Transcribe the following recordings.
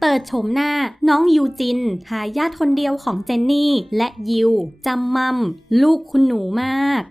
เปิดโฉมหน้าน้องยูจินทายาทคนเดียวของเจนนี่ และยิวจำมัม ลูกคุณหนูมาก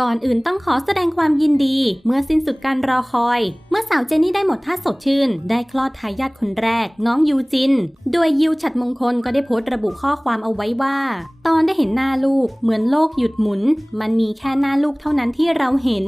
ก่อนอื่นต้องขอแสดงความยินดี เมื่อสิ้นสุดการรอคอยเมาวเจนนี่ได้หมดท่าสดชื่น ได้คลอดทายาทคนแรก น้องยูจิน โดยยิวฉัดมงคลก็ได้โพสต์ระบุข้อความเอาไว้ว่า ตอนได้เห็นหน้าลูกเหมือนโลกหยุดหมุน มันมีแค่หน้าลูกเท่านั้นที่เราเห็น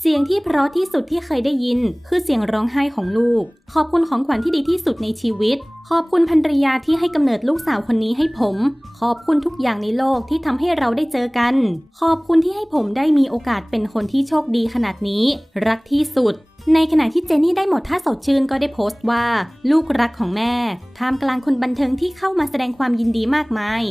เสียงที่เพราะที่สุดที่เคยได้ยิน คือเสียงร้องไห้ของลูก ขอบคุณของขวัญที่ดีที่สุดในชีวิต ขอบคุณภรรยาที่ให้กำเนิดลูกสาวคนนี้ให้ผม ขอบคุณทุกอย่างในโลกที่ทำให้เราได้เจอกัน ขอบคุณที่ให้ผมได้มีโอกาสเป็นคนที่โชคดีขนาดนี้ รักที่สุด ในขณะที่เจนนี่ได้หมดท่าสดชื่นก็ได้โพสต์ว่า ลูกรักของแม่ ท่ามกลางคนบันเทิงที่เข้ามาแสดงความยินดีมากมาย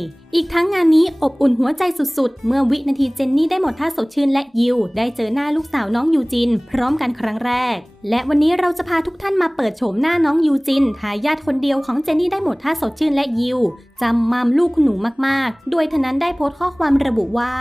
อีกทั้งงานนี้อบอุ่นหัวใจสุดๆ เมื่อวินาทีเจนนี่ได้หมดท่าสดชื่นและยิว ได้เจอหน้าลูกสาวน้องยูจิน พร้อมกันครั้งแรก และวันนี้เราจะพาทุกท่านมาเปิดโฉมหน้าน้องยูจินทายาทคนเดียวของเจนนี่ได้หมดท่าสดชื่นและยิวจำมัมลูกหนูมากๆ โดยเธอนั้นได้โพสต์ข้อความระบุว่า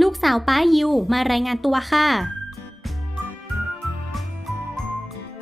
ลูกสาวป้ายิวมารายงานตัวค่ะ